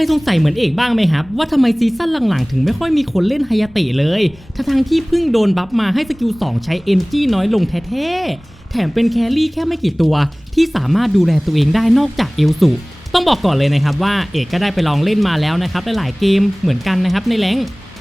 รสงสัยเหมือนเอกบ้างไหมครับ ว่าทำไมซีซั่นหลังๆ ถึงไม่ค่อยมีคนเล่นไฮยาเตะเลยทั้งที่เพิ่งโดนบัฟมาให้สกิล 2 ใช้เอนจีน้อยลงแท้ๆ แถมเป็นแครี่แค่ไม่กี่ตัว ที่สามารถดูแลตัวเองได้นอกจากเอลสุต้องบอกก่อนเลยนะครับว่าเอกก็ได้ไปลองเล่นมาแล้วนะครับหลายๆเกมเหมือนกันนะครับในแรง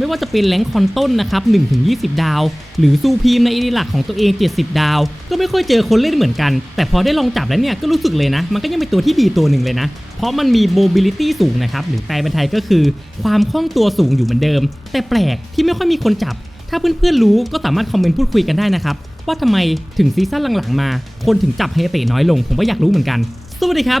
ไม่ว่าจะเป็นแรงคอนต้นนะครับ1-20 ดาว หรือซูพีมในอีดีหลักของตัวเอง 70 ดาว ก็ไม่ค่อยเจอคนเล่นเหมือนกัน แต่พอได้ลองจับแล้วเนี่ยก็รู้สึกเลยนะ มันก็ยังเป็นตัวที่ดีตัวหนึ่งเลยนะ เพราะมันมี mobility สูงนะครับ หรือแปลเป็นไทยก็คือ ความคล่องตัวสูงอยู่เหมือนเดิม แต่แปลกที่ไม่ค่อยมีคนจับ ถ้าเพื่อนๆรู้ก็สามารถคอมเมนต์พูดคุยกันได้นะครับว่าทำไมถึงซีซั่นหลังๆมา คนถึงจับไฮเตะน้อยลง ผมก็อยากรู้เหมือนกัน สวัสดีครับ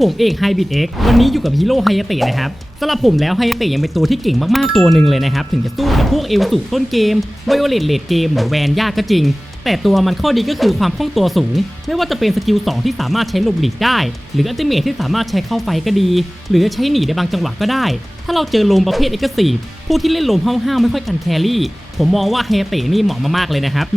ผมเอกไฮบิดเอ็กวันนี้อยู่กับฮีโร่ไฮยาเตะนะครับสำหรับผมแล้วไฮยาเตะยังเป็นตัวที่เก่งมากๆตัวหนึ่งเลยนะครับ ถึงจะสู้กับพวกเอลสุต้นเกมไวโอเลตเลดเกมหรือแวนยากก็จริง แต่ตัวมันข้อดีก็คือความคล่องตัวสูง ไม่ว่าจะเป็นสกิล 2 ที่สามารถใช้หลบหลีกได้ หรืออัลติเมทที่สามารถใช้เข้าไฟก็ดี หรือจะใช้หนีในบางจังหวะก็ได้ ถ้าเราเจอโลมประเภทเอกซ์ซีฟผู้ที่เล่นโลมห้าวๆไม่ค่อยกันแครี่ ผมมองว่าไฮเตนี่เหมาะมากๆเลยนะครับ ห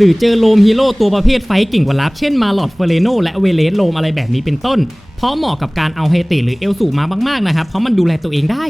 รือเจอโลมฮีโร่ตัวประเภทไฟท์เก่งกว่ารับ เช่นมาลอดเฟเรโนและเวเลสโลมอะไรแบบนี้เป็นต้น เพราะเหมาะกับการเอาไฮเตหรือเอลสูมามากๆนะครับ เพราะมันดูแลตัวเองได้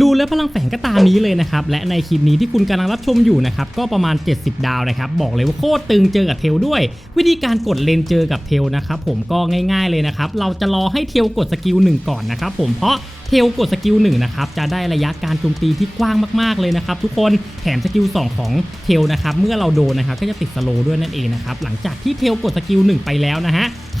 รูและพลังแฝงก็ตามนี้เลยนะครับ และในคลิปนี้ที่คุณกำลังรับชมอยู่นะครับ ก็ประมาณ 70 ดาวนะครับ บอกเลยว่าโคตรตึงเจอกับเทลด้วย วิธีการกดเลนเจอกับเทลนะครับผมก็ง่ายๆเลยนะครับ เราจะรอให้เทลกดสกิลหนึ่งก่อนนะครับผมเพราะ ทลกดสกิลหนึ่งนะครับจะได้ระยะการโจมตีที่กว้างมากๆเลยนะครับทุกคนแถมสกิล2ของเทลนะครับเมื่อเราโดนนะครับก็จะติดสโลด้วยนั่นเองนะครับหลังจากที่เทลกดสกิลหนึ่งไปแล้วนะฮะเ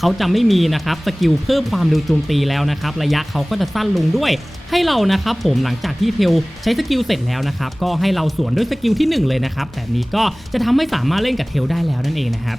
ขาจะไม่มีนะครับสกิลเพิ่มความเร็วโจมตีแล้วนะครับระยะเขาก็จะสั้นลงด้วยให้เรานะครับผมหลังจากที่เทลใช้สกิลเสร็จแล้วนะครับก็ให้เราสวนด้วยสกิลที่หนึ่งเลยนะครับแบบนี้ก็จะทำให้สามารถเล่นกับเทลได้แล้วนั่นเองนะครับ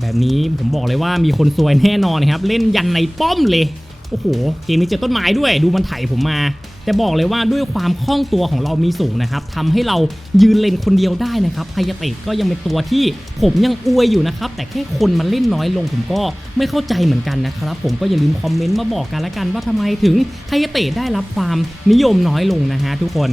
แบบนี้ผมบอกเลยว่ามีคนซวยแน่นอนนะครับเล่นยันในป้อมเลย โอ้โหเกมนี้เจอต้นไม้ด้วยดูมันไถผมมา แต่บอกเลยว่าด้วยความคล่องตัวของเรามีสูงนะครับทำให้เรายืนเลนคนเดียวได้นะครับไฮยาเตะก็ยังเป็นตัวที่ผมยังอวยอยู่นะครับ แต่แค่คนมันเล่นน้อยลงผมก็ไม่เข้าใจเหมือนกันนะครับ ผมก็อย่าลืมคอมเมนต์มาบอกกันละกันว่าทำไมถึงไฮยาเตะได้รับความนิยมน้อยลงนะฮะทุกคน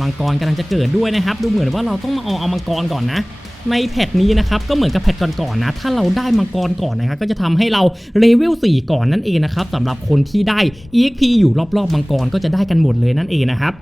มังกรกำลังจะเกิดด้วยนะครับ ดูเหมือนว่าเราต้องมาเอเอามังกรก่อนนะ ในแพทนี้นะครับก็เหมือนกับแพทก่อนๆนะ ถ้าเราได้มังกรก่อนนะครับก็จะทำให้เราเลเวล4 ก่อนนั่นเองนะครับสำหรับคนที่ได้ EXP อยู่รอบๆมังกรก็จะได้กันหมดเลยนั่นเองนะครับ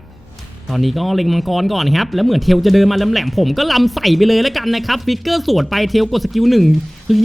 ตอนนี้ก็เล็งมังกรก่อนครับ แล้วเหมือนเทลจะเดินมาแหลมๆผมก็ลำใส่ไปเลยแล้วกันนะครับฟิกเกอร์สวนไปเทลกดสกิลหนึ่ง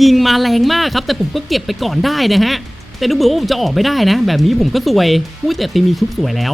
ยิงมาแรงมากครับ แต่ผมก็เก็บไปก่อนได้นะฮะ แต่ดูเหมือนว่าผมจะออกไม่ได้นะ แบบนี้ผมก็สวยอุ้ยแต่ตีมีชุบสวยแล้ว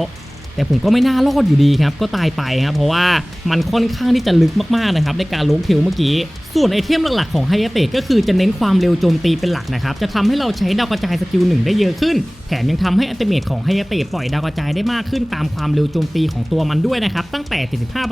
แต่ผมก็ไม่น่ารอดอยู่ดีครับก็ตายไปครับเพราะว่ามันค่อนข้างที่จะลึกมากๆนะครับในการลงเทลเมื่อกี้ ส่วนไอเทมหลักๆของไฮยาเตะก็คือจะเน้นความเร็วโจมตีเป็นหลักนะครับจะทำให้เราใช้ดาวกระจายสกิลหนึ่งได้เยอะขึ้น แถมยังทำให้อัตเมทของไฮยาเตะปล่อยดาวกระจายได้มากขึ้นตามความเร็วโจมตีของตัวมันด้วยนะครับตั้งแต่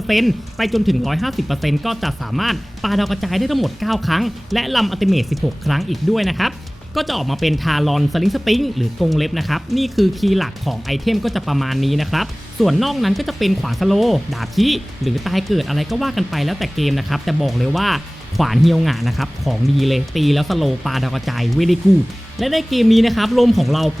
75%ไปจนถึง 150%ก็จะสามารถปาดาวกระจายได้ทั้งหมด 9 ครั้ง และลำอัตเมท16 ครั้งอีกด้วยนะครับ ก็จะออกมาเป็นทารอนสลิงสติงหรือกรงเล็บนะครับ นี่คือคีย์หลักของไอเทมก็จะประมาณนี้นะครับ ส่วนนอกนั้นก็จะเป็นขวานสโล ดาบชี้หรือตายเกิดอะไรก็ว่ากันไปแล้วแต่เกมนะครับ แต่บอกเลยว่าขวานเฮียวงะนะครับ ของดีเลยตีแล้วสโลว์ปาดาวกระจายเวดีกูดและในเกมนี้นะครับลมของเราเ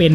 ป็น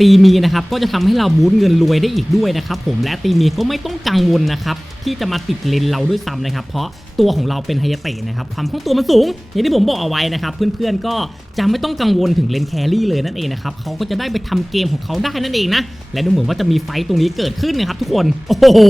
ตีมีนะครับก็จะทำให้เราบูทเงินรวยได้อีกด้วยนะครับผมและตีมีก็ไม่ต้องกังวลนะครับที่จะมาติดเลนเราด้วยซ้ำนะครับ เพราะ ตัวของเราเป็นไฮยาเตะนะครับความคล่องตัวมันสูง อย่างที่ผมบอกเอาไว้นะครับเพื่อนๆก็จะไม่ต้องกังวลถึงเลนแครี่เลยนั่นเองนะครับเขาก็จะได้ไปทำเกมของเขาได้นั่นเองนะและดูเหมือนว่าจะมีไฟต์ตรงนี้เกิดขึ้นนะครับทุกคนโอ้โห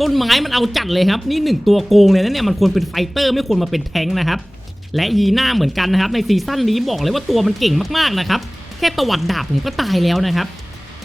ต้นไม้มันเอาจัดเลยครับนี่หนึ่งตัวโกงเลยนะเนี่ยมันควรเป็นไฟเตอร์ไม่ควรมาเป็นแทงค์นะครับและยีน่าเหมือนกันนะครับในซีซั่นนี้บอกเลยว่าตัวมันเก่งมากๆนะครับแค่ตวัดดาบผมก็ตายแล้วนะครับ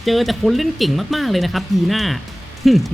เจอแต่คนเล่นเก่งมากๆเลยนะครับยีน่า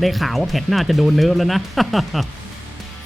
ได้ข่าวว่าแพทหน้าจะโดนเนิร์ฟแล้วนะ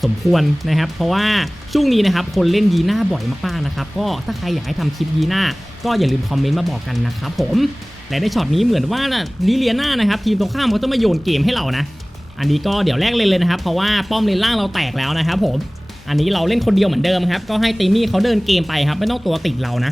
สมควรนะครับ เพราะว่าช่วงนี้นะครับคนเล่นยีน่าบ่อยมากๆนะครับก็ถ้าใครอยากให้ทำคลิปยีน่าก็อย่าลืมคอมเมนต์มาบอกกันนะครับผมและในช็อตนี้เหมือนว่าลิเลียนานะครับทีมตรงข้ามเขาจะมาโยนเกมให้เรานะอันนี้ก็เดี๋ยวแรกเลยเลยนะครับ เพราะว่าป้อมเลนล่างเราแตกแล้วนะครับผมอันนี้เราเล่นคนเดียวเหมือนเดิมครับก็ให้ตีมี่เขาเดินเกมไปครับไม่ต้องตัวติดเรานะ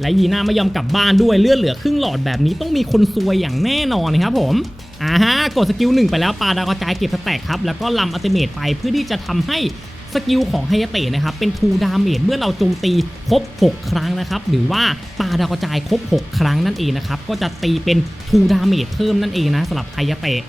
และยีน่าไม่ยอมกลับบ้านด้วยเลือดเหลือครึ่งหลอดแบบนี้ต้องมีคนซวยอย่างแน่นอนนะครับผม อ่าฮะกดสกิลหนึ่งไปแล้วปาดาวกระจายเก็บสแต็กครับแล้วก็ลำอัติเมทไปเพื่อที่จะทำให้สกิลของไฮยาเตะนะครับเป็นทูดาเมจเมื่อเราโจมตีครบ 6 ครั้งนะครับหรือว่าปาดาวกระจายครบ 6 ครั้งนั่นเองนะครับก็จะตีเป็นทูดาเมจเพิ่มนั่นเองนะสำหรับไฮยาเตะ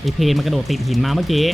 ไอเพนมันกระโดดติดหินมาเมื่อกี้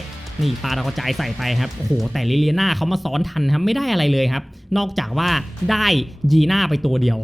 นี่ปาดาวกระจายใส่ไปครับโอ้โหแต่ลิเลียนาเขามาซ้อนทันครับไม่ได้อะไรเลยครับนอกจากว่าได้ยีน่าไปตัวเดียว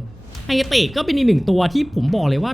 ไฮยาเตะก็เป็นอีกหนึ่งตัวที่ผมบอกเลยว่า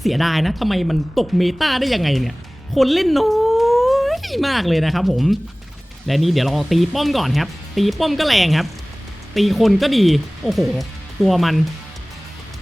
เสียดายนะทำไมมันตกเมตาได้ยังไงเนี่ย คนเล่นน้อยมากเลยนะครับผมและนี่เดี๋ยวเราตีป้อมก่อนครับ ตีป้อมก็แรงครับ ตีคนก็ดี โอ้โห ตัวมัน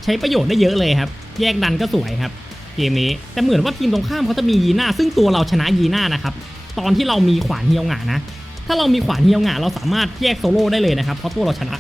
ใช้ประโยชน์ได้เยอะเลยครับ แยกดันก็สวยครับ เกมนี้แต่เหมือนว่าทีมตรงข้ามเขาจะมียีน่าซึ่งตัวเราชนะยีน่านะครับตอนที่เรามีขวานเฮียวหงานะ ถ้าเรามีขวานเฮียวหงาเราสามารถแยกโซโล่ได้เลยนะครับเพราะตัวเราชนะ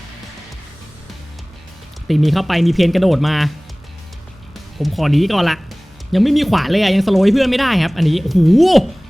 ตีมีเข้าไปมีเพนกระโดดมา ผมขอหนีก่อนละยังไม่มีขวานเลยอะยังสโลว์เพื่อนไม่ได้ครับ อันนี้โอ้โห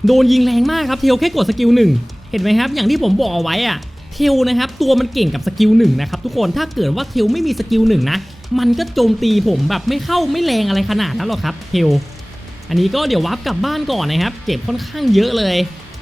โดนยิงแรงมากครับเทลแค่กดสกิลหนึ่งเห็นไหมครับ อย่างที่ผมบอกเอาไว้อะเทลนะครับตัวมันเก่งกับสกิลหนึ่งนะครับทุกคนถ้าเกิดว่าเทลไม่มีสกิลหนึ่งนะมันก็โจมตีผมแบบไม่เข้าไม่แรงอะไรขนาดนั้นหรอกครับเทลอันนี้ก็เดี๋ยววาร์ปกลับบ้านก่อนนะครับเจ็บค่อนข้างเยอะเลย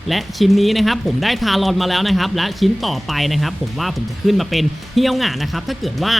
และชิ้นนี้นะครับผมได้ทารอนมาแล้วนะครับ และชิ้นต่อไปนะครับ ผมว่าผมจะขึ้นมาเป็นเฮียวงะนะครับ ถ้าเกิดว่า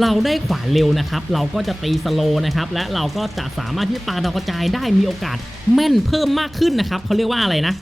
เราได้ขวานเร็วนะครับ เราก็จะตีสโลนะครับ และเราก็จะสามารถที่จะปาดาวกระจายได้มีโอกาสแม่นเพิ่มมากขึ้นนะครับเขาเรียกว่าอะไรนะ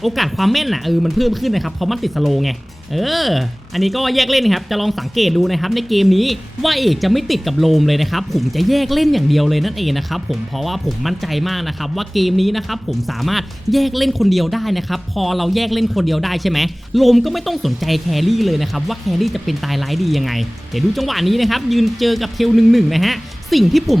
โอกาสความแม่นอะเออมันเพิ่มขึ้นนะครับเพราะมันติดสโลไง เออ อันนี้ก็แยกเล่นครับ จะลองสังเกตดูนะครับในเกมนี้ว่าเอกจะไม่ติดกับโลมเลยนะครับ ผมจะแยกเล่นอย่างเดียวเลยนั่นเองนะครับผม เพราะว่าผมมั่นใจมากนะครับว่าเกมนี้นะครับผมสามารถแยกเล่นคนเดียวได้นะครับ พอเราแยกเล่นคนเดียวได้ใช่ไหมโลมก็ไม่ต้องสนใจแครี่เลยนะครับว่าแครี่จะเป็นตายร้ายดียังไง เดี๋ยวดูจังหวะนี้นะครับยืนเจอกับเทลหนึ่งหนึ่งนะฮะ สิ่งที่ผม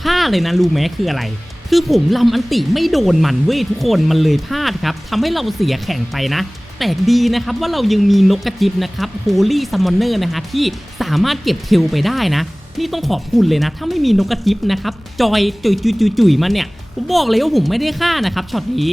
พลาดเลยนะรู้ไหมคืออะไรคือผมลำอันติไม่โดนมันเว้ยทุกคนมันเลยพลาดครับทำให้เราเสียแข่งไปนะ แต่ดีนะครับว่าเรายังมีนกกระจิบนะครับ Holy Summoner นะฮะที่สามารถเก็บเทลไปได้นะ นี่ต้องขอบคุณเลยนะ ถ้าไม่มีนกกระจิบนะครับจอยจุยจุยจุยจุยมันเนี่ยผมบอกเลยว่าผมไม่ได้ฆ่านะครับช็อตนี้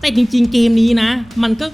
แต่จริง ๆ เกมนี้นะ มันก็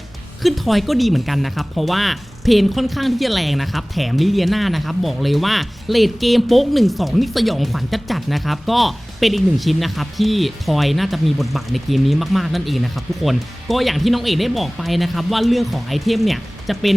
ขึ้นทอยก็ดีเหมือนกันนะครับ เพราะว่าเพนค่อนข้างที่จะแรงนะครับ แถมลิเลียนานะครับ บอกเลยว่าเลดเกมโป๊ก1 2 นี่สยองขวัญจัดๆนะครับ ก็ เป็นอีกหนึ่งชิ้นนะครับที่ทอยน่าจะมีบทบาทในเกมนี้มากๆนั่นเองนะครับทุกคนก็อย่างที่น้องเอกได้บอกไปนะครับว่าเรื่องของไอเทมเนี่ยจะเป็น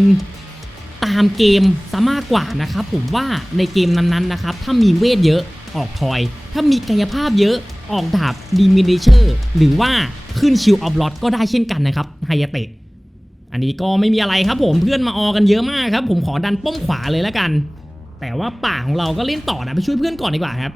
ตามเกมซะมากกว่านะครับผมว่าในเกมนั้นๆนะครับถ้ามีเวทเยอะออกทอย ถ้ามีกายภาพเยอะออกดาบดีมิเนเชอร์หรือว่าขึ้นชิลออฟลอตก็ได้เช่นกันนะครับไฮยาเตะอันนี้ก็ไม่มีอะไรครับผมเพื่อนมาออกันเยอะมากครับผมขอดันป้อมขวาเลยแล้วกัน แต่ว่าป่าของเราก็เล่นต่อนะไปช่วยเพื่อนก่อนดีกว่าครับ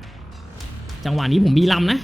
จังหวะนี้ผมมีลำนะ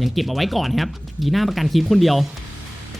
ยังเก็บเอาไว้ก่อนครับ ยีน้าประกันคลิปคนเดียว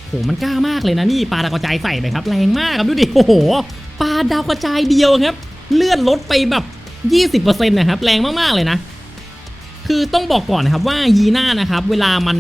โหมันกล้ามากเลยนะนี่ปลาดาวกระจายใส่ไปครับ แรงมากครับดูดิโอ้โหปลาดาวกระจายเดียวครับ เลื่อนลดไปแบบ20%นะครับ แรงมากๆเลยนะ คือต้องบอกก่อนนะครับว่ายีน่านะครับ เวลามัน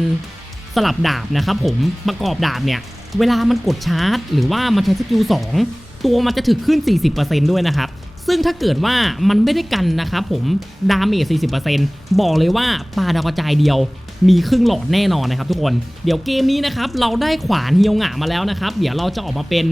สลับดาบนะครับ ผมประกอบดาบเนี่ย เวลามันกดชาร์จ หรือว่ามันใช้สกิล2ตัวมันจะถึกขึ้น 40%ด้วยนะครับ ซึ่งถ้าเกิดว่ามันไม่ได้กันนะครับผมดาเมจ40%บอกเลยว่าปลาดาวกระจายเดียวมีครึ่งหลอดแน่นอนนะครับทุกคน เดี๋ยวเกมนี้นะครับเราได้ขวานเฮียวหงะมาแล้วนะครับ เดี๋ยวเราจะออกมาเป็น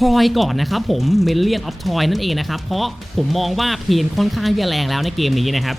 ทอยก่อนนะครับผมเมลเลียนออฟทอยนั่นเองนะครับ เพราะผมมองว่าเพนค่อนข้างจะแรงแล้วในเกมนี้นะครับ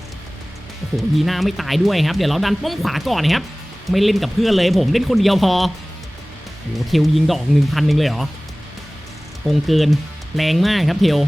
โอ้โหยีน่าไม่ตายด้วยครับ เดี๋ยวเราดันป้อมขวาก่อนนะครับ ไม่เล่นกับเพื่อนเลยผมเล่นคนเดียวพอ โอ้โหเทลยิงดอกหนึ่งพันหนึ่งเลยเหรอคงเกินแรงมากครับเทล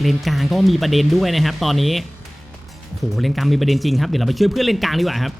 เลนกลางก็มีประเด็นด้วยนะครับตอนนี้โอ้โหเลนกลางมีประเด็นจริงครับเดี๋ยวเราไปช่วยเพื่อนเลนกลางดีกว่าครับ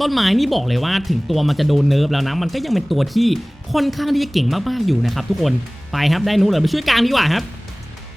ต้นไม้นี่บอกเลยว่าถึงตัวมันจะโดนเนิร์ฟแล้วนะมันก็ยังเป็นตัวที่ค่อนข้างที่จะเก่งมากๆอยู่นะครับทุกคนไปครับได้นู้นเลยไปช่วยกลางดีกว่าครับ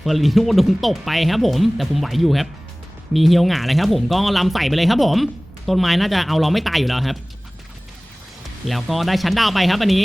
เฟอร์ลิโนโดนตบไปครับผม แต่ผมไหวอยู่ครับ มีเฮียวหงาเลยครับผมก็ลำใส่ไปเลยครับผม ต้นไม้น่าจะเอาเราไม่ตายอยู่แล้วครับ แล้วก็ได้ชั้นดาวไปครับอันนี้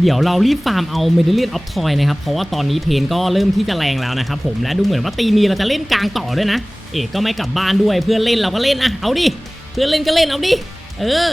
เดี๋ยวเรารีบฟาร์มเอาเมด a เลียนออฟทอยนะครับ เพราะว่าตอนนี้เพนก็เริ่มที่จะแรงแล้วนะครับผมและดูเหมือนว่าตีมีเราจะเล่นกลางต่อด้วยนะ เอกก็ไม่กลับบ้านด้วยเพื่อนเล่นเราก็เล่นอะเอาดิเพื่อนเล่นก็เล่นเอาดิเออ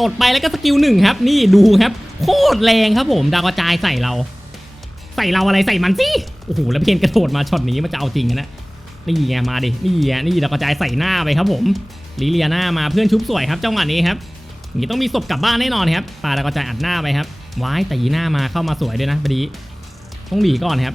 ตดไปแล้วก็สกิลหนึ่งครับ นี่ดูครับโคตรแรงครับผมดาวกระจายใส่เรา ใส่เราอะไรใส่มันสิโอ้โหแล้วเพนกระโดดมาช็อตนี้มันจะเอาจริงนะนี่ไงมาดินี่ไงนี่ดาวกระจายใส่หน้าไปครับผมลิเลียหน้ามาเพื่อนชุบสวยครับจังหวะนี้ครับอย่างนี้ต้องมีศพกลับบ้านแน่นอนครับปาดาวกระจายอัดหน้าไปครับ ว้ายแต่ยีหน้ามาเข้ามาสวยด้วยนะพอดีต้องหลีก่อนครับ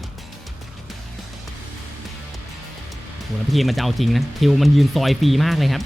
โหแล้วพี่มันจะเอาจริงนะทิวมันยืนซอยฟรีมากเลยครับ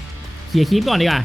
เคลียร์คลิปก่อนดีกว่า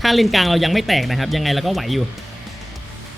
ถ้าเลนกลางเรายังไม่แตกนะครับ ยังไงเราก็ไหวอยู่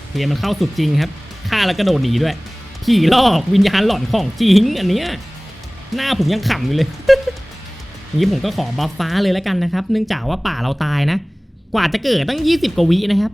เพียมันเข้าสุดจริงครับฆ่าแล้วก็โดดหนีด้วยผีลอกวิญญาณหลอนของจริง อันเนี้ยหน้าผมยังขำอยู่เลยนี้ผมก็ขอบัฟฟ้าเลยแล้วกันนะครับ เนื่องจากว่าป่าเราตายนะ กว่าจะเกิดตั้ง 20 กว่าวินะครับ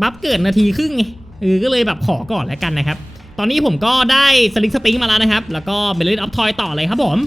บัฟเกิดนาทีครึ่งไงเออก็เลยแบบขอก่อนแล้วกันนะครับ ตอนนี้ผมก็ได้สลิงสปริงมาแล้วนะครับ แล้วก็เบลลินออฟทอยต่อเลยครับผม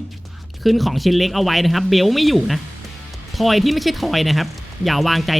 ขึ้นของชิ้นเล็กเอาไว้นะครับ เบลไม่อยู่นะทอยที่ไม่ใช่ทอยนะครับ อย่าวางใจ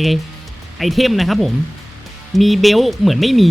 ไอเทมนะครับผมมีเบลเหมือนไม่มี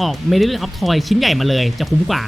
ออกเมดิลออฟทอยชิ้นใหญ่มาเลยจะคุ้มกว่า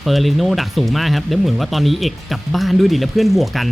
เฟอร์ลิโนดักสูงมากครับเดี๋ยวเหมือนว่าตอนนี้เอกกลับบ้านด้วยดิแล้วเพื่อนบวกกัน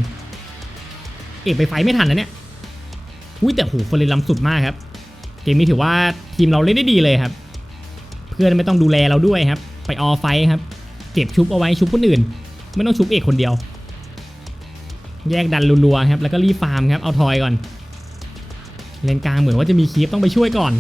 เอกไปไฟไม่ทันนะเนี่ย อุ้ยแต่โหเฟอร์เรนลำสุดมากครับ เกมนี้ถือว่าทีมเราเล่นได้ดีเลยครับ เพื่อนไม่ต้องดูแลเราด้วยครับ ไปออไฟครับเก็บชุบเอาไว้ชุบคนอื่น ไม่ต้องชุบเอกคนเดียว แยกดันรัวๆครับแล้วก็รีฟาร์มครับเอาทอยก่อน เลนกลางเหมือนว่าจะมีคีฟต้องไปช่วยก่อน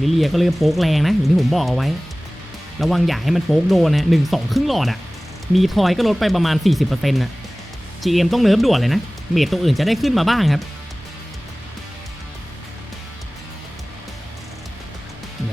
ลิเลียก็เริ่มโป๊กแรงนะอย่างที่ผมบอกเอาไว้ ระวังอย่าให้มันโป๊กโดนนะหนึ่งสองครึ่งหลอดอะ่ะ มีทอยก็ลดไปประมาณ 40%น่ะ GM ต้องเนิร์ฟด่วนเลยนะ เมทตัวอื่นจะได้ขึ้นมาบ้างครับ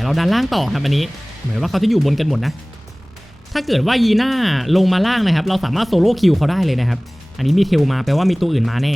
เราดันล่างต่อครับอันนี้ เหมือนว่าเขาจะอยู่บนกันหมดนะ ถ้าเกิดว่ายีน่าลงมาล่างนะครับ เราสามารถโซโล่คิวเขาได้เลยนะครับ อันนี้มีเทลมาแปลว่ามีตัวอื่นมาแน่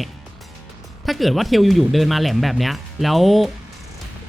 ถ้าเกิดว่าเทลอยู่ๆเดินมาแหลมแบบเนี้ย แล้ว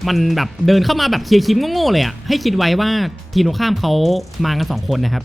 มันแบบเดินเข้ามาแบบเคลียร์คิมโง่ๆเลยอะ่ะให้คิดไว้ว่าทีมตรงข้ามเขามากันสองคนนะครับ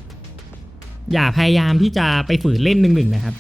อย่าพยายามที่จะไปฝืนเล่นหนึ่งๆนะครับ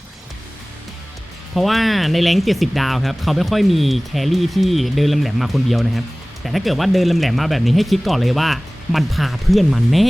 เพราะว่าในแรงค์70ดาวครับ เขาไม่ค่อยมีแครี่ที่เดินลำแหลมมาคนเดียวนะครับ แต่ถ้าเกิดว่าเดินลำแหลมมาแบบนี้ให้คิดก่อนเลยว่า มันพาเพื่อนมาแน่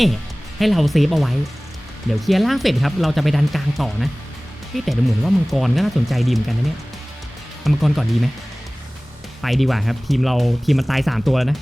ให้เราเซฟเอาไว้ เดี๋ยวเคลียร์ล่างเสร็จครับ เราจะไปดันกลางต่อนะเฮ้ยแต่เหมือนว่ามังกรก็น่าสนใจดีเหมือนกันนะเนี่ยเอามังกรก่อนดีไหมไปดีกว่าครับ ทีมเราทีมมันตาย 3 ตัวแล้วนะ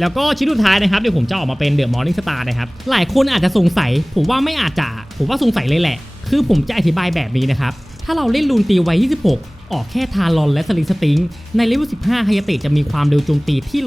แล้วก็ชิ้นสุดท้ายนะครับเดี๋ยวผมจะออกมาเป็นเดอะมอร์นิ่งสตาร์นะครับหลายคนอาจจะสงสัย ผมว่าไม่อาจจะ ผมว่าสงสัยเลยแหละ คือผมจะอธิบายแบบนี้นะครับ ถ้าเราเล่นลูนตีไว้ 26ออกแค่ทารอนและสลิงสติงในเลเวล 15ไฮยาเตะจะมีความเร็วโจมตีที่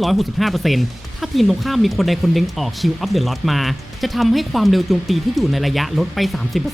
165%ถ้าทีมตรงข้ามมีคนใดคนหนึ่งออกชิลออฟเดอะล็อตมา จะทำให้ความเร็วโจมตีที่อยู่ในระยะลดไป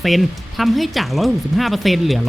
30%ทำให้จาก 165%เหลือ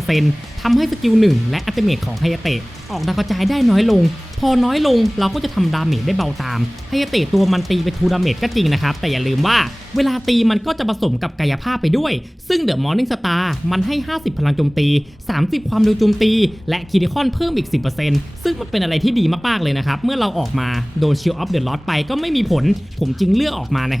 135%ทำให้สกิล 1 และอัตเมทของไฮยาเตะออกดาวกระจายได้น้อยลง พอน้อยลงเราก็จะทำดาเมจได้เบาตามไฮยาเตะตัวมันตีไปทูดาเมจก็จริงนะครับ แต่อย่าลืมว่าเวลาตีมันก็จะผสมกับกายภาพไปด้วย ซึ่งเดอะมอร์นิ่งสตาร์มันให้ 50 พลังโจมตี 30 ความเร็วโจมตี และคีดิคอนเพิ่มอีก 10%ซึ่งมันเป็นอะไรที่ดีมากๆเลยนะครับเมื่อเราออกมาโดนชิลออฟเดือะลอตไปก็ไม่มีผล ผมจึงเลือกออกมานะ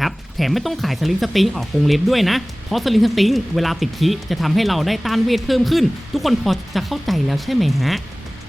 ครับ แถมไม่ต้องขายสลิงสติงออกกรงเล็บด้วยนะ เพราะสลิงสติงเวลาติดคีจะทำให้เราได้ต้านเวทเพิ่มขึ้น ทุกคนพอจะเข้าใจแล้วใช่ไหมฮะ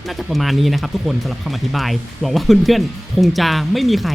น่าจะประมาณนี้นะครับทุกคนสำหรับคำอธิบาย หวังว่าเพื่อนๆคงจะไม่มีใคร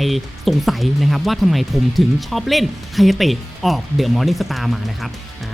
สงสัยนะครับ ว่าทำไมผมถึงชอบเล่นไฮเตะออกเดอะมอร์นิ่งสตาร์มานะครับอ่า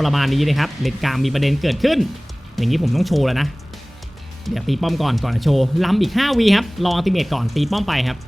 ประมาณนี้นะครับเลนกลางมีประเด็นเกิดขึ้น อย่างนี้ผมต้องโชว์แล้วนะ เดี๋ยวตีป้อมก่อนก่อนจะโชว์ล้ำอีก 5วีครับรออัลติเมตก่อนตีป้อมไปครับ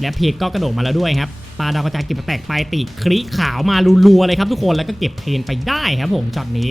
และเพจก็กระโดดมาแล้วด้วยครับปาดาวกระจายเก็บแตกไปตีคลิขาวมารัวๆเลยครับทุกคนแล้วก็เก็บเพนไปได้ครับผมช็อตนี้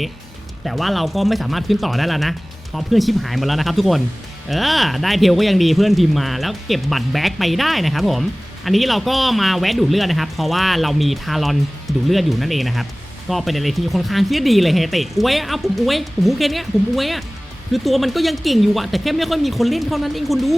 แต่ว่าเราก็ไม่สามารถขึ้นต่อได้แล้วนะเพราะเพื่อนชิบหายหมดแล้วนะครับทุกคนเออได้เทลก็ยังดีเพื่อนพิมพ์มา แล้วเก็บบัตรแบ็กไปได้นะครับผม อันนี้เราก็มาแวะดูเลือดนะครับ เพราะว่าเรามีทารอนดูเลือดอยู่นั่นเองนะครับก็เป็นอะไรที่ค่อนข้างที่ดีเลยเฮเตะอวยเอาผมอวยผมพูดแค่เนี้ยผมอวยอะคือตัวมันก็ยังเก่งอยู่อะแต่แค่ไม่ค่อยมีคนเล่นเท่านั้นเองคุณดู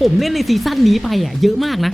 ผมเล่นในซีซั่นนี้ไปอะเยอะมากนะ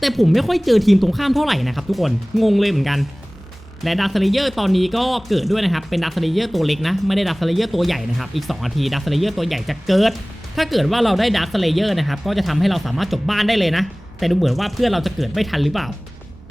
แต่ผมไม่ค่อยเจอทีมตรงข้ามเท่าไหร่นะครับทุกคนงงเลยเหมือนกัน และดักสเลเยอร์ตอนนี้ก็เกิดด้วยนะครับ เป็นดักสเลเยอร์ตัวเล็กนะ ไม่ได้ดักสเลเยอร์ตัวใหญ่นะครับ อีก2นาทีดักสเลเยอร์ตัวใหญ่จะเกิด ถ้าเกิดว่าเราได้ดักสเลเยอร์นะครับก็จะทำให้เราสามารถจบบ้านได้เลยนะ แต่ดูเหมือนว่าเพื่อนเราจะเกิดไม่ทันหรือเปล่า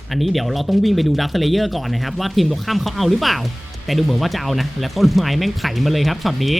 อันนี้เดี๋ยวเราต้องวิ่งไปดูดักสเลเยอร์ก่อนนะครับว่าทีมตรงข้ามเขาเอาหรือเปล่า แต่ดูเหมือนว่าจะเอานะ และต้นไม้แม่งไถมาเลยครับช็อตนี้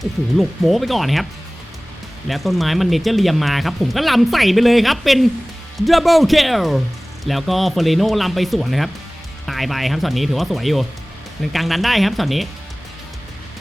โอ้โหหลบโป๊ไปก่อนนะครับแล้วต้นไม้มันเนเจอร์เรียมมาครับผมก็ลำใส่ไปเลยครับเป็น double kill แล้วก็เฟเรโนลำไปสวนนะครับ ตายไปครับช็อตนี้ถือว่าสวยอยู่เล่นกลางดันได้ครับช็อตนี้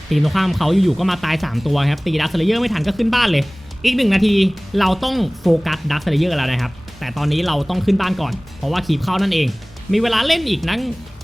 ทีมตรงข้ามเขาอยู่ๆก็มาตาย 3 ตัวครับ ตีดักสเลเยอร์ไม่ทันก็ขึ้นบ้านเลย อีกหนึ่งนาทีเราต้องโฟกัสดักสเลเยอร์แล้วนะครับ แต่ตอนนี้เราต้องขึ้นบ้านก่อน เพราะว่าคีบเข้านั่นเอง มีเวลาเล่นอีกนั่ง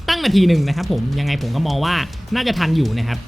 ตั้งนาทีหนึ่งนะครับผมยังไงผมก็มองว่าน่าจะทันอยู่นะครับ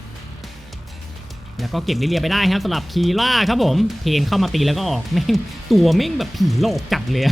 แล้วก็เก็บลิเลียไปได้ครับสำหรับคีล่าครับผมเทนเข้ามาตีแล้วก็ออกแม่งตัวแม่งแบบผีหลกจัดเลย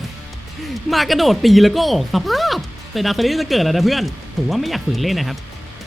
มากระโดดตีแล้วก็ออกสภาพ แต่ดาร์ซเลจะเกิดแล้วนะเพื่อน ผมว่าไม่อยากฝืนเล่นนะครับ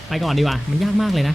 ไปก่อนดีกว่า มันยากมากเลยนะ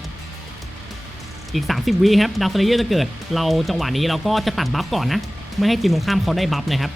อีก 30วิครับดาร์ซเลจะเกิด เราจังหวะนี้เราก็จะตัดบัฟก่อนนะ ไม่ให้ทีมตรงข้ามเขาได้บัฟนะครับ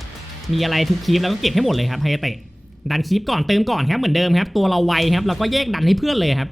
มีอะไรทุกคีฟแล้วก็เก็บให้หมดเลยครับไฮเตะดันคีฟก่อนเติมก่อนครับเหมือนเดิมครับ ตัวเราไวครับเราก็แยกดันให้เพื่อนเลยครับ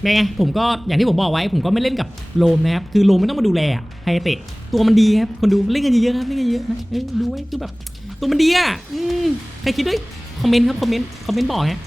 เป็นไงผมก็อย่างที่ผมบอกไว้ผมก็ไม่เล่นกับโลมนะครับคือโลมไม่ต้องมาดูแลไฮเตะตัวมันดีครับคนดูเล่นกันเยอะๆครับเล่นกันเยอะนะดูไว้คือแบบ ตัวมันดีอะอืมใครคิดด้วยคอมเมนต์ครับคอมเมนต์คอมเมนต์บอกฮะ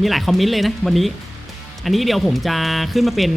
มีหลายคอมเมนต์เลยนะวันนี้ อันนี้เดี๋ยวผมจะขึ้นมาเป็น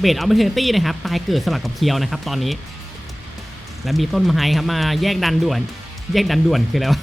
เบสออ p เ o r t u n i t y นะครับตายเกิดสลับกับเคียวนะครับ ตอนนี้ แล้วมีต้นไม้ครับมาแยกดันด่วน แยกดันด่วนคืออะไรว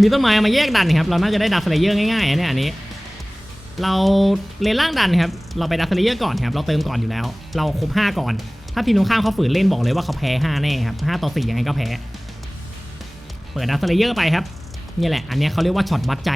มีต้นไม้มาแยกดันครับ เราน่าจะได้ดัสเลเยอร์ง่ายๆเนี่ยอันนี้ เราเลนล่างดันครับ เราไปดัสเลเยอร์ก่อนครับ เราเติมก่อนอยู่แล้ว เราครบ5ก่อน ถ้าทีมตรงข้ามเขาฝืนเล่นบอกเลยว่าเขาแพ้5แน่ครับ5ต่อ4ยังไงก็แพ้ เปิดดัสเลเยอร์ไปครับนี่แหละ อันนี้เขาเรียกว่าช็อตวัดใจ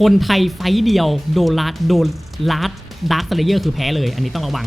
คนไทยไฟเดียวโดนลัดโดนลัดดัสเลเยอร์คือแพ้เลย อันนี้ต้องระวัง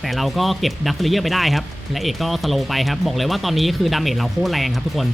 แต่เราก็เก็บดัสเลเยอร์ไปได้ครับ และเอกก็สโลไปครับ บอกเลยว่าตอนนี้คือดาเมจเราโคตรแรงครับทุกคน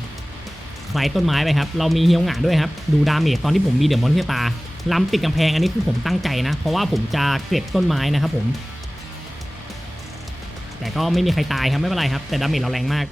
ไฟต้นไม้ไปครับ เรามีเฮียวหงาด้วยครับ ดูดาเมจตอนที่ผมมีเดอะมอนเทตาล้ำติดกำแพงอันนี้คือผมตั้งใจนะ เพราะว่าผมจะเก็บต้นไม้นะครับผม แต่ก็ไม่มีใครตายครับไม่เป็นไรครับ แต่ดาเมจเราแรงมาก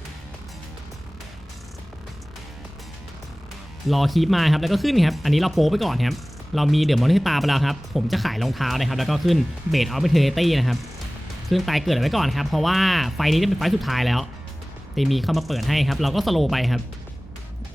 รอคีปมาครับแล้วก็ขึ้นครับอันนี้เราโป๊ไปก่อนครับเรามีเดือะมอนเทตาไปแล้วครับผมจะขายรองเท้านะครับแล้วก็ขึ้นเบสออฟเทอร์ตี้นะครับขึ้นตายเกิดไว้ก่อนครับเพราะว่าไฟนี้จะเป็นไฟสุดท้ายแล้วเตมีเข้ามาเปิดให้ครับ เราก็สโลว์ไปครับ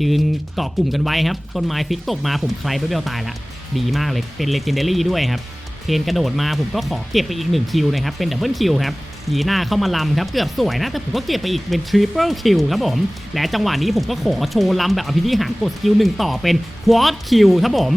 ยืนเกาะกลุ่มกันไว้ครับ ต้นไม้ฟิกตกมาผมใครไปเดียวตายละดีมากเลยเป็นเลเจนเดอรี่ด้วยครับเพนกระโดดมาผมก็ขอเก็บไปอีก1คิวนะครับ เป็นดับเบิลคิวครับ ยีหน้าเข้ามาลำครับ เกือบสวยนะ แต่ผมก็เก็บไปอีกเป็นทริปเปิลคิวครับผม และจังหวะนี้ผมก็ขอโชว์ลำแบบอภินิหารกดสกิลหนึ่งต่อเป็นควอดคิวครับผม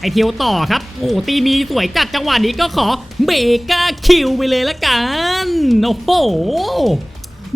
ไอเทียวต่อครับ โอ้ตีมีสวยจัดจังหวะนี้ก็ขอเบกาคิวไปเลยละกัน โอ้โห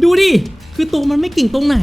ดูดิ คือตัวมันไม่เก่งตรงไหน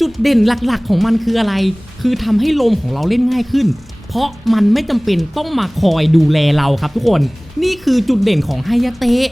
จุดเด่นหลักๆของมันคืออะไร คือทำให้ลมของเราเล่นง่ายขึ้น เพราะมันไม่จำเป็นต้องมาคอยดูแลเราครับทุกคน นี่คือจุดเด่นของไฮยาเตะ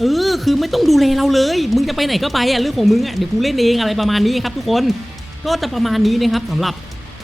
เออ คือไม่ต้องดูแลเราเลย มึงจะไปไหนก็ไปอะเรื่องของมึงอะเดี๋ยวกูเล่นเองอะไรประมาณนี้ครับทุกคนก็จะประมาณนี้นะครับสำหรับ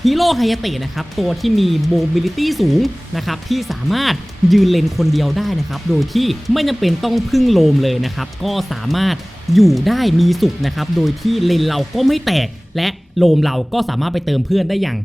ฮีโร่ไฮยาเตะนะครับตัวที่มีโมบิลิตี้สูงนะครับที่สามารถยืนเลนคนเดียวได้นะครับโดยที่ไม่จำเป็นต้องพึ่งโลมเลยนะครับก็สามารถอยู่ได้มีสุขนะครับโดยที่เลนเราก็ไม่แตก และโลมเราก็สามารถไปเติมเพื่อนได้อย่าง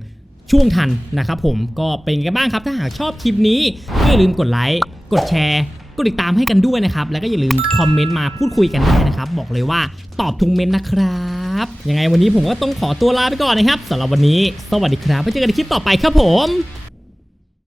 ช่วงทันนะครับผมก็เป็นไงบ้างครับถ้าหากชอบคลิปนี้ก็อย่าลืมกดไลค์กดแชร์ กดติดตามให้กันด้วยนะครับ แล้วก็อย่าลืมคอมเมนต์มาพูดคุยกันได้นะครับ บอกเลยว่าตอบทุกเมนต์นะครับยังไงวันนี้ผมก็ต้องขอตัวลาไปก่อนนะครับสำหรับวันนี้ สวัสดีครับไว้เจอกันในคลิปต่อไปครับผม